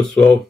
Pessoal.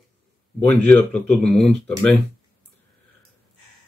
Bom dia para todo mundo também.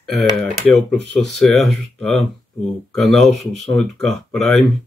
É, aqui é o professor Sérgio, tá? do canal Solução Educar Prime.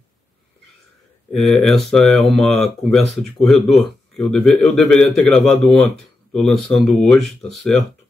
É, essa é uma conversa de corredor que eu, deve, eu deveria ter gravado ontem. Estou lançando hoje, tá certo?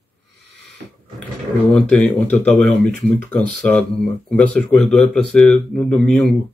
Eu, ontem, ontem eu estava realmente muito cansado. Uma conversa de corredor é para ser no domingo,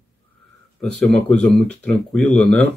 para ser uma coisa muito tranquila, né?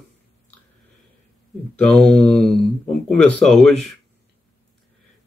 Então, vamos conversar hoje.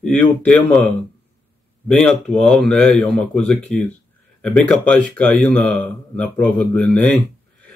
E o tema bem atual, né, e é uma coisa que é bem capaz de cair na, na prova do Enem,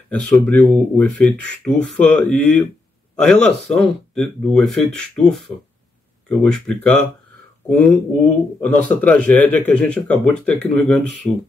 é sobre o, o efeito estufa e a relação de, do efeito estufa, que eu vou explicar, com o, a nossa tragédia que a gente acabou de ter aqui no Rio Grande do Sul.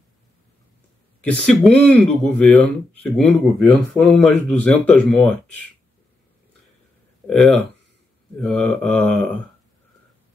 Que, segundo o governo, segundo o governo, foram umas 200 mortes. É, a, a,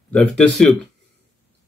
deve ter sido.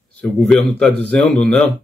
Se o governo está dizendo, né?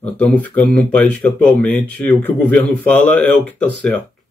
Nós estamos ficando num país que atualmente o que o governo fala é o que está certo.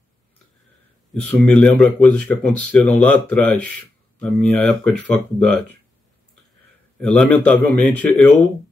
Isso me lembra coisas que aconteceram lá atrás, na minha época de faculdade. É, lamentavelmente, eu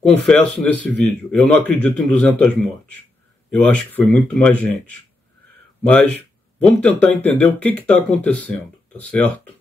confesso nesse vídeo, eu não acredito em 200 mortes. Eu acho que foi muito mais gente. Mas vamos tentar entender o que está acontecendo, tá certo?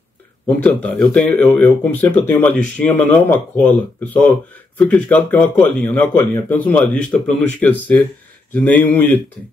Vamos tentar. Eu tenho, eu, eu, como sempre, eu tenho uma listinha, mas não é uma cola. Pessoal, fui criticado porque é uma colinha, não é uma colinha, é apenas uma lista para não esquecer de nenhum item.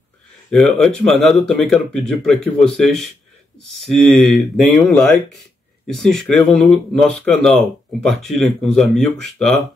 Eu, antes de mais nada, eu também quero pedir para que vocês se deem um like e se inscrevam no nosso canal, compartilhem com os amigos, tá?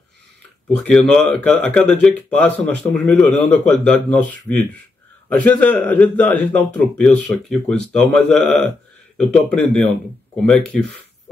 Porque nós, a cada dia que passa, nós estamos melhorando a qualidade dos nossos vídeos. Às vezes, é, a gente dá um tropeço aqui, coisa e tal, mas é, eu estou aprendendo como é que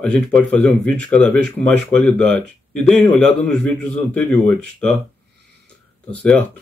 a gente pode fazer um vídeo cada vez com mais qualidade. E deem olhada nos vídeos anteriores, tá? Tá certo?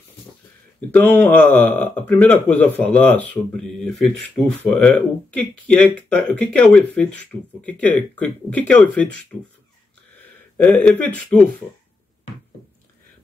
Então, a, a primeira coisa a falar sobre efeito estufa é o que, que é que tá, o que, que é o efeito estufa? O que, que é o que, que é o efeito estufa? É, efeito estufa,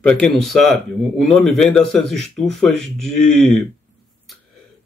para quem não sabe, o, o nome vem dessas estufas de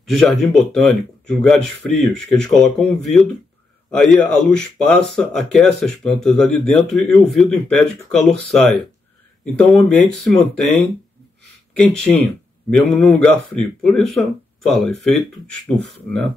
de jardim botânico, de lugares frios, que eles colocam um vidro aí a luz passa, aquece as plantas ali dentro e o vidro impede que o calor saia. Então o ambiente se mantém quentinho, mesmo num lugar frio. Por isso fala efeito estufa, né?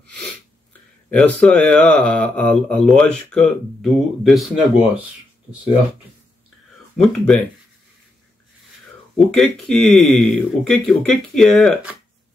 Essa é a, a, a lógica do, desse negócio, tá certo? Muito bem. O que que, o que que, o que que é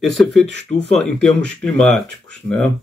esse efeito estufa em termos climáticos, né?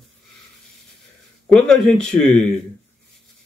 Quando a gente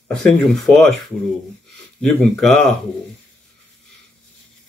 acende um fósforo, liga um carro,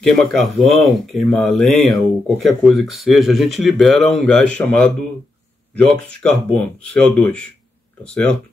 queima carvão, queima lenha ou qualquer coisa que seja, a gente libera um gás chamado dióxido de carbono, CO2, tá certo?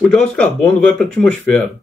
O dióxido de carbono vai para a atmosfera.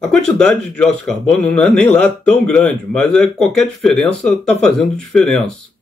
A quantidade de dióxido de carbono não é nem lá tão grande, mas é qualquer diferença está fazendo diferença.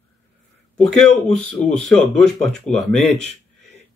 Porque o, o CO2 particularmente,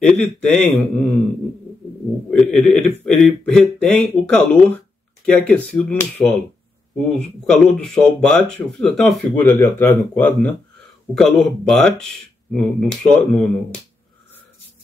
ele tem um. Ele, ele, ele retém o calor que é aquecido no solo. O, o calor do sol bate, eu fiz até uma figura ali atrás no quadro, né? O calor bate no, no, no, no,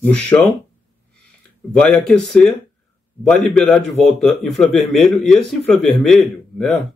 no chão, vai aquecer, vai liberar de volta infravermelho, e esse infravermelho, né,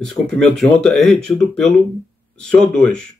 esse comprimento de onda, é retido pelo CO2.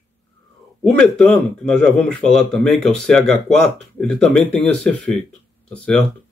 O metano, que nós já vamos falar também, que é o CH4, ele também tem esse efeito, tá certo?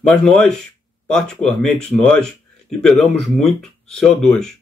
Mas nós, particularmente nós, liberamos muito CO2.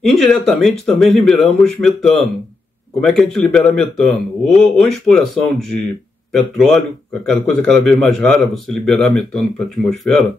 Indiretamente também liberamos metano. Como é que a gente libera metano? Ou, ou exploração de petróleo, cada coisa cada vez mais rara você liberar metano para a atmosfera,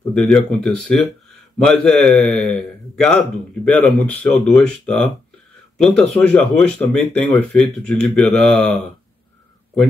poderia acontecer, mas é gado libera muito CO2, tá? Plantações de arroz também têm o efeito de liberar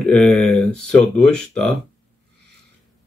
é, CO2, tá?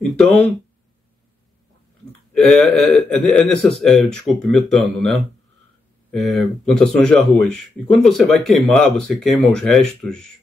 Então, é, é, é necessário, é, desculpe, metano, né? É, plantações de arroz. E quando você vai queimar, você queima os restos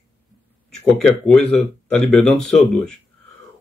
de qualquer coisa, está liberando CO2.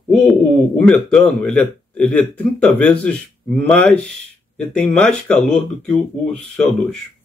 O, o, o, metano, ele é, ele é 30 vezes mais, ele tem mais calor do que o, o CO2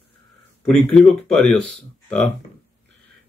por incrível que pareça, tá?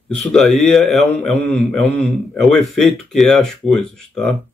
Isso daí é, é, um, é, um, é, um, é o efeito que é as coisas, tá?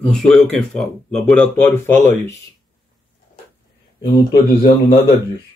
Não sou eu quem falo. O laboratório fala isso. Eu não estou dizendo nada disso.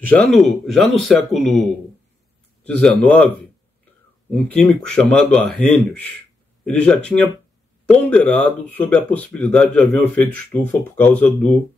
Já no, já no século XIX, um químico chamado Arrhenius, ele já tinha ponderado sobre a possibilidade de haver um efeito estufa por causa do,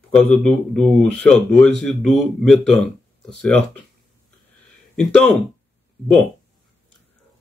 por causa do, do CO2 e do metano, tá certo? Então, bom,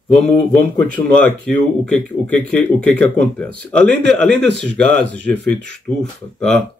vamos, vamos continuar aqui o, o, que, o, que, o que, que acontece. Além, de, além desses gases de efeito estufa, tá?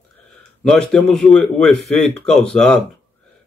nós temos o, o efeito causado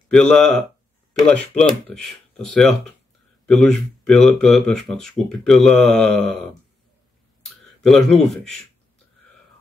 pela, pelas plantas, tá certo? Pelos, pela, pela, pelas plantas, desculpe, pela, pelas nuvens.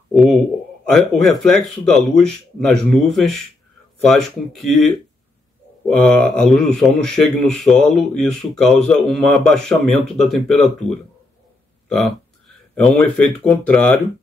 O, a, o reflexo da luz nas nuvens faz com que a, a luz do sol não chegue no solo e isso causa um abaixamento da temperatura. Tá? É um efeito contrário.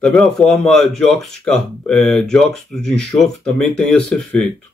Da mesma forma, dióxido, é, dióxido de enxofre também tem esse efeito.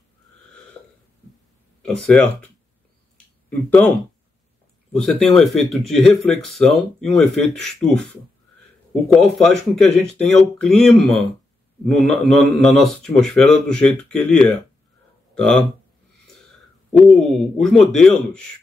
Tá certo? Então, você tem um efeito de reflexão e um efeito estufa, o qual faz com que a gente tenha o clima no, na, na, nossa atmosfera do jeito que ele é. Tá? O, os modelos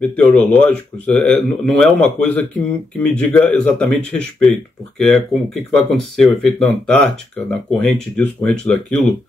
meteorológicos é, é não é uma coisa que, que me diga exatamente respeito, porque é como o que, que vai acontecer, o efeito na Antártica, na corrente disso, corrente daquilo.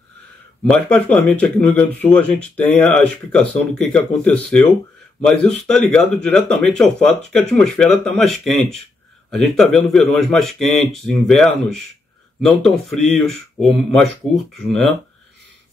Mas, particularmente aqui no Rio Grande do Sul, a gente tem a explicação do que, que aconteceu, mas isso está ligado diretamente ao fato de que a atmosfera está mais quente. A gente está vendo verões mais quentes, invernos não tão frios ou mais curtos, né?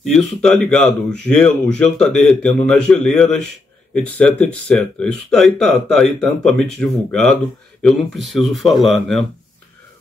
E isso está ligado, o gelo, o gelo está derretendo nas geleiras, etc, etc. Isso daí está tá aí, está amplamente divulgado, eu não preciso falar, né?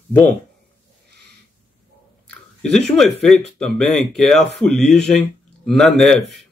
Bom, existe um efeito também que é a fuligem na neve.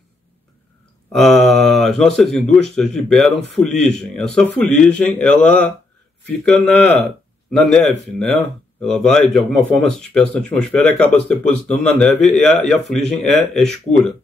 As nossas indústrias liberam fuligem. Essa fuligem, ela fica na, na neve, né? ela vai, de alguma forma, se dispersa na atmosfera e acaba se depositando na neve e a, e a fuligem é, é, escura.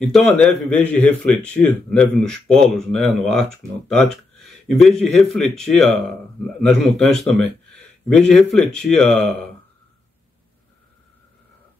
Então a neve, em vez de refletir, neve nos polos, né, no Ártico, na Antártica, em vez de refletir a, nas montanhas também, em vez de refletir a,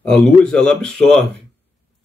a luz, ela absorve.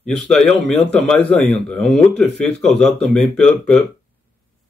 Isso daí aumenta mais ainda. É um outro efeito causado também pelo, pelo,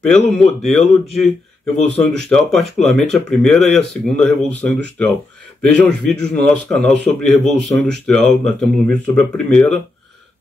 pelo modelo de Revolução Industrial, particularmente a primeira e a segunda Revolução Industrial. Vejam os vídeos no nosso canal sobre Revolução Industrial, nós temos um vídeo sobre a primeira,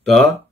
tá?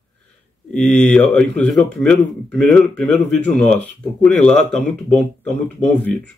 E inclusive é o primeiro, primeiro, primeiro vídeo nosso. Procurem lá, tá muito bom, tá muito bom o vídeo.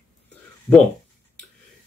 Bom,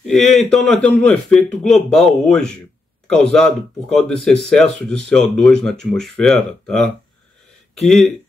e então nós temos um efeito global hoje, causado por causa desse excesso de CO2 na atmosfera, tá? Que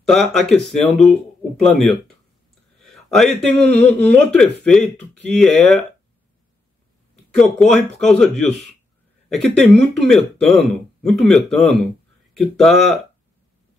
está aquecendo o planeta. Aí tem um, um, outro efeito que é que ocorre por causa disso. É que tem muito metano, muito metano que está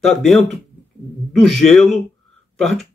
tá dentro do gelo,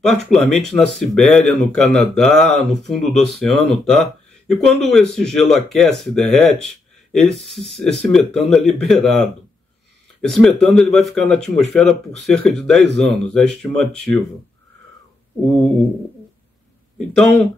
particularmente na Sibéria, no Canadá, no fundo do oceano, tá? E quando esse gelo aquece e derrete, esse, esse metano é liberado. Esse metano ele vai ficar na atmosfera por cerca de 10 anos, é a estimativa. O, então,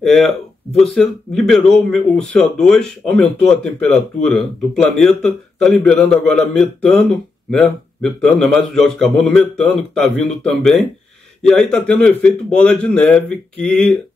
é, você liberou o CO2, aumentou a temperatura do planeta, está liberando agora metano, né? Metano, não é mais o dióxido de carbono, metano que está vindo também. E aí está tendo um efeito bola de neve que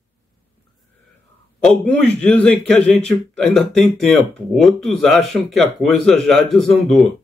alguns dizem que a gente ainda tem tempo, outros acham que a coisa já desandou.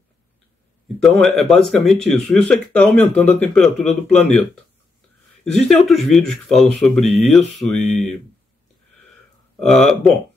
Então é, é basicamente isso. Isso é que está aumentando a temperatura do planeta. Existem outros vídeos que falam sobre isso e. Ah, bom,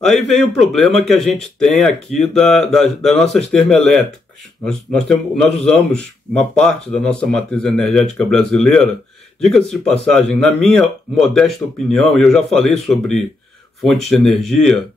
aí vem o problema que a gente tem aqui da, da, das nossas termoelétricas. Nós, nós, temos, nós usamos uma parte da nossa matriz energética brasileira. Diga-se de passagem, na minha modesta opinião, e eu já falei sobre fontes de energia,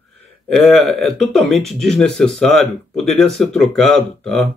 é, é totalmente desnecessário, poderia ser trocado, tá?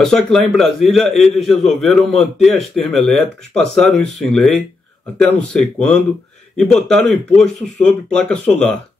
Mas só que lá em Brasília eles resolveram manter as termoelétricas, passaram isso em lei, até não sei quando, e botaram imposto sobre placa solar.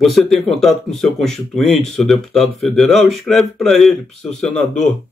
Você tem contato com seu constituinte, seu deputado federal, escreve para ele, para o seu senador,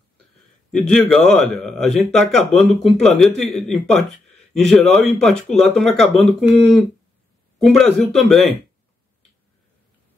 e diga: olha, a gente está acabando com o planeta, em, em geral e em particular estão acabando com, com o Brasil também.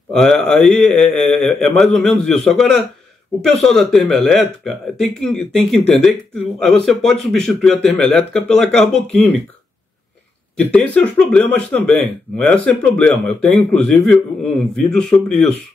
Aí é, é, é, mais ou menos isso. Agora, o pessoal da termoelétrica tem que, tem que entender que você pode substituir a termoelétrica pela carboquímica, que tem seus problemas também. Não é sem problema. Eu tenho, inclusive, um vídeo sobre isso.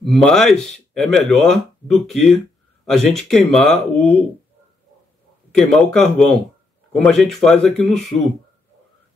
Mas é melhor do que a gente queimar o, queimar o carvão, como a gente faz aqui no sul.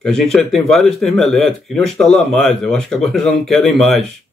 Que a gente tem várias termoelétricas, queriam instalar mais, eu acho que agora já não querem mais.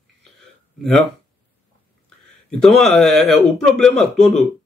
Né? Então, é, é, o problema todo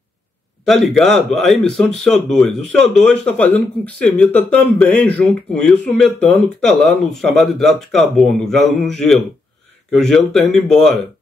está ligado à emissão de CO2. O CO2 está fazendo com que se emita também, junto com isso, o metano que está lá no chamado hidrato de carbono, já no gelo, que o gelo está indo embora.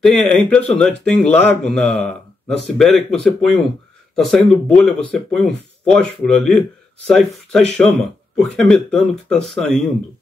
Tem, é impressionante, tem lago na, na Sibéria que você põe um. Está saindo bolha, você põe um fósforo ali, sai, sai chama, porque é metano que está saindo.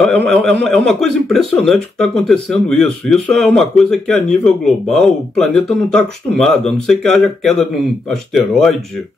É, é uma, é, uma, é uma coisa impressionante que está acontecendo isso. Isso é uma coisa que, a nível global, o planeta não está acostumado, a não ser que haja queda de um asteroide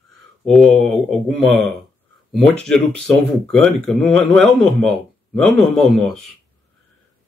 ou alguma um monte de erupção vulcânica, não é, não é o normal, não é o normal nosso.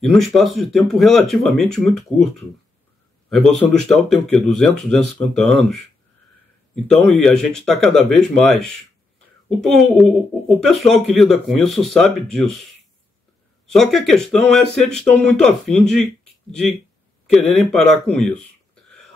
E num espaço de tempo relativamente muito curto. A Revolução Industrial tem o quê? 200, 250 anos. Então, e a gente está cada vez mais. O, o, o pessoal que lida com isso sabe disso. Só que a questão é se eles estão muito afim de, de quererem parar com isso.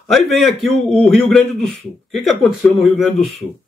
Aí vem aqui o, o Rio Grande do Sul. O que, que aconteceu no Rio Grande do Sul?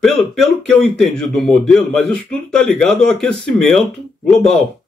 Pelo, pelo que eu entendi do modelo, mas isso tudo está ligado ao aquecimento global.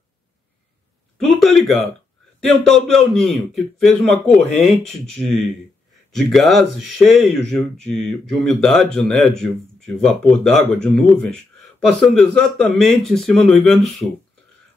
Tudo está ligado. Tem o tal do El Ninho, que fez uma corrente de, de gases cheios de, de, de umidade, né, de, de vapor d'água, de nuvens, passando exatamente em cima do Rio Grande do Sul.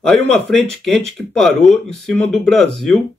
Aí uma frente quente que parou em cima do Brasil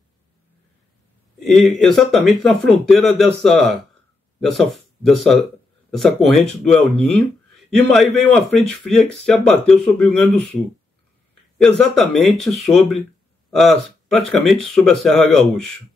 e exatamente na fronteira dessa, dessa, dessa, dessa corrente do El Ninho, e aí veio uma frente fria que se abateu sobre o Rio Grande do Sul, exatamente sobre as praticamente sobre a Serra Gaúcha.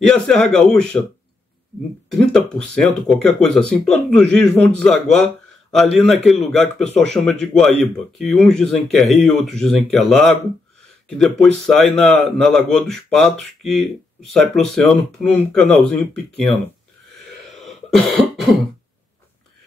E a Serra Gaúcha, 30%, qualquer coisa assim, todos os dias vão desaguar ali naquele lugar que o pessoal chama de Guaíba, que uns dizem que é rio, outros dizem que é lago, que depois sai na, na Lagoa dos Patos, que sai para o oceano por um canalzinho pequeno.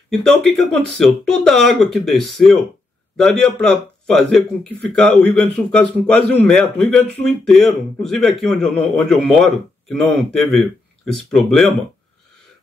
Então, o que, que aconteceu? Toda a água que desceu daria para fazer com que ficar, o Rio Grande do Sul ficasse com quase um metro, o Rio Grande do Sul inteiro, inclusive aqui onde eu, onde eu moro, que não teve esse problema,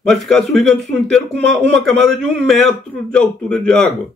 mas ficasse o Rio Grande do Sul inteiro com uma, uma camada de um metro de altura de água.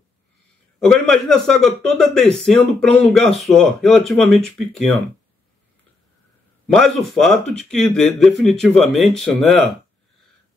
Agora imagine essa água toda descendo para um lugar só, relativamente pequeno. Mas o fato de que de, definitivamente, né,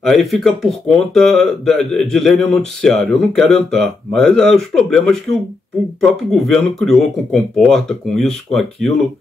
aí fica por conta de, de no noticiário. Eu não quero entrar, mas é os problemas que o, o, próprio governo criou com comporta, com isso, com aquilo.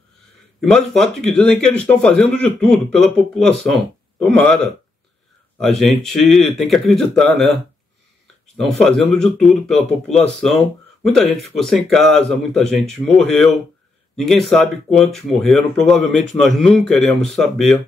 E mais o fato de que dizem que eles estão fazendo de tudo pela população. Tomara. A gente tem que acreditar, né? Estão fazendo de tudo pela população. Muita gente ficou sem casa, muita gente morreu. Ninguém sabe quantos morreram. Provavelmente nós nunca iremos saber.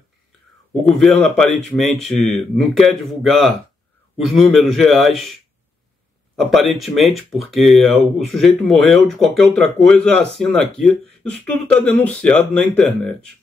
O governo aparentemente não quer divulgar os números reais, aparentemente, porque o sujeito morreu de qualquer outra coisa, assina aqui. Isso tudo está denunciado na internet.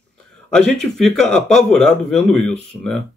A gente fica apavorado vendo isso, né?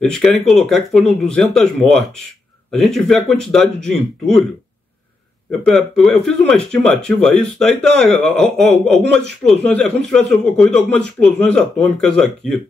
Eles querem colocar que foram 200 mortes. A gente vê a quantidade de entulho. Eu, eu fiz uma estimativa a isso, daí dá algumas explosões, é como se tivesse ocorrido algumas explosões atômicas aqui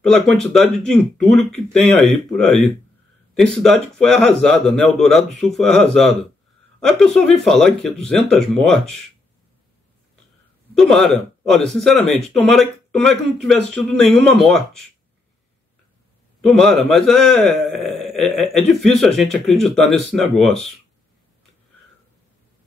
pela quantidade de entulho que tem aí por aí. Tem cidade que foi arrasada, né? O Dourado do Sul foi arrasada. Aí a pessoa vem falar que 200 mortes. Tomara, olha, sinceramente, tomara, tomara que não tivesse tido nenhuma morte. Tomara, mas é, é, é difícil a gente acreditar nesse negócio.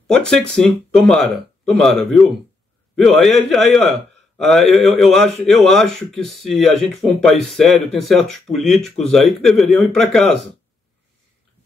Pode ser que sim, tomara, tomara, viu? Viu? Aí, aí ó, ah, eu, eu, acho, eu acho que se a gente for um país sério, tem certos políticos aí que deveriam ir para casa.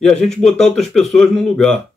E a gente botar outras pessoas no lugar.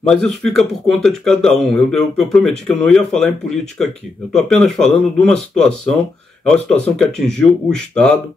Mas isso fica por conta de cada um. Eu, eu, eu prometi que eu não ia falar em política aqui. Eu estou apenas falando de uma situação, é uma situação que atingiu o Estado,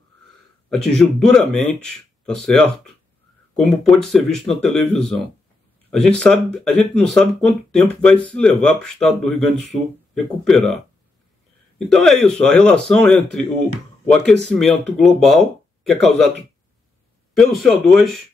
atingiu duramente, tá certo? Como pode ser visto na televisão. A gente, sabe, a gente não sabe quanto tempo vai se levar para o estado do Rio Grande do Sul recuperar. Então é isso, a relação entre o, o aquecimento global, que é causado pelo CO2,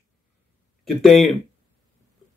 que tem.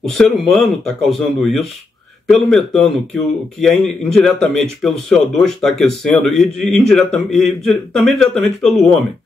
O ser humano está causando isso, pelo metano, que, o, que é indiretamente pelo CO2 está aquecendo, e, de, indireta, e de, também diretamente pelo homem,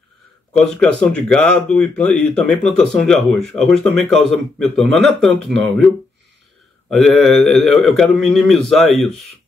por causa de criação de gado e, e, também plantação de arroz. Arroz também causa metano, mas não é tanto, não, viu? É, é eu quero minimizar isso.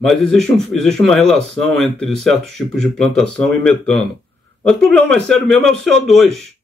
Mas existe, um, existe uma relação entre certos tipos de plantação e metano. Mas o problema mais sério mesmo é o CO2.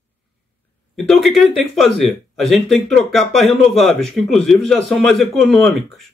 Então o que, que a gente tem que fazer? A gente tem que trocar para renováveis, que inclusive já são mais econômicas.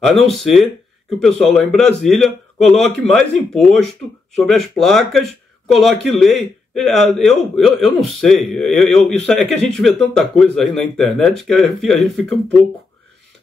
A não ser que o pessoal lá em Brasília coloque mais imposto sobre as placas, coloque lei. Eu, eu, eu não sei. Eu, eu, isso é que a gente vê tanta coisa aí na internet que a gente fica um pouco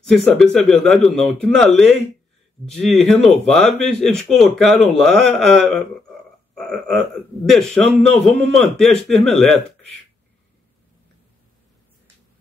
sem saber se é verdade ou não. Que na lei de renováveis eles colocaram lá a, a, a, deixando, não, vamos manter as termoelétricas.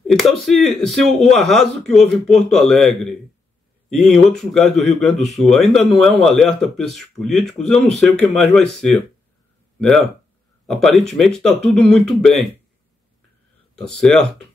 Então, se, se o, o arraso que houve em Porto Alegre e em outros lugares do Rio Grande do Sul ainda não é um alerta para esses políticos, eu não sei o que mais vai ser. Né? Aparentemente está tudo muito bem. Tá certo?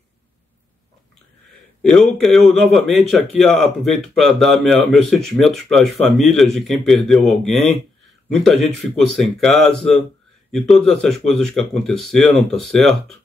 Eu, eu novamente aqui aproveito para dar minha, meus sentimentos para as famílias de quem perdeu alguém. Muita gente ficou sem casa e todas essas coisas que aconteceram, tá certo?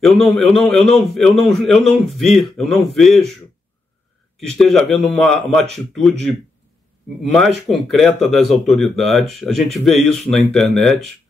Eu não, eu não, eu não, eu não, eu não vi, eu não vejo que esteja havendo uma, uma atitude mais concreta das autoridades. A gente vê isso na internet.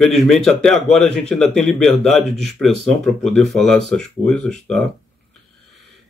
Felizmente, até agora a gente ainda tem liberdade de expressão para poder falar essas coisas, tá?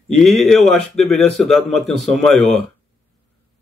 E eu acho que deveria ser dada uma atenção maior,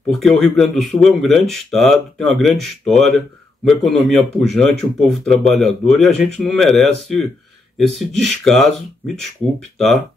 porque o Rio Grande do Sul é um grande estado, tem uma grande história, uma economia pujante, um povo trabalhador, e a gente não merece esse descaso, me desculpe, tá?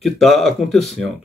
Que está acontecendo.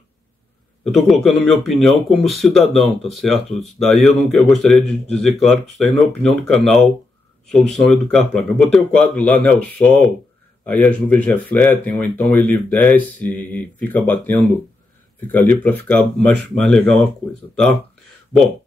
Eu estou colocando minha opinião como cidadão, tá certo? Daí eu, não, eu gostaria de dizer, claro, que isso daí não é opinião do canal Solução Educar Prime. Eu botei o quadro lá, né? O sol, aí as nuvens refletem, ou então ele desce e fica batendo, fica ali para ficar mais, mais legal a coisa, tá? Bom,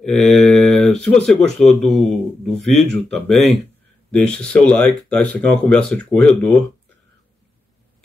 é, se você gostou do, do vídeo, tá bem? deixe seu like, tá? Isso aqui é uma conversa de corredor.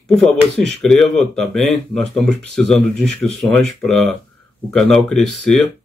Por favor, se inscreva, tá bem? Nós estamos precisando de inscrições para o canal crescer.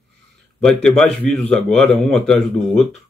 Vai ter mais vídeos agora, um atrás do outro.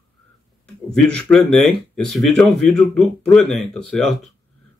Vídeos para o Enem. Esse vídeo é um vídeo para o Enem, tá certo?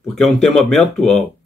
Porque é um tema bem atual.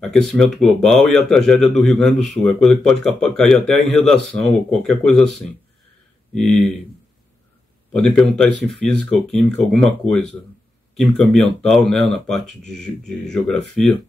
Aquecimento global e a tragédia do Rio Grande do Sul. É coisa que pode cair até em redação ou qualquer coisa assim. E Podem perguntar isso em física ou química, alguma coisa. Química ambiental, né, na parte de, de geografia.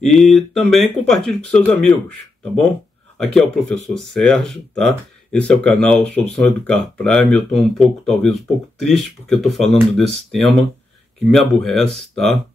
E também compartilhe com seus amigos, tá bom? Aqui é o professor Sérgio, tá? Esse é o canal Solução Educar Prime. Eu estou um pouco, talvez, um pouco triste porque estou falando desse tema que me aborrece, tá?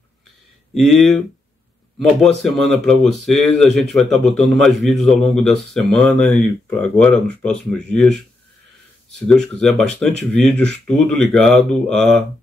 E uma boa semana para vocês. A gente vai estar tá botando mais vídeos ao longo dessa semana e agora, nos próximos dias se Deus quiser, bastante vídeos, tudo ligado a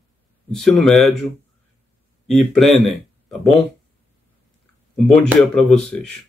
ensino médio e pré tá bom? Um bom dia para vocês.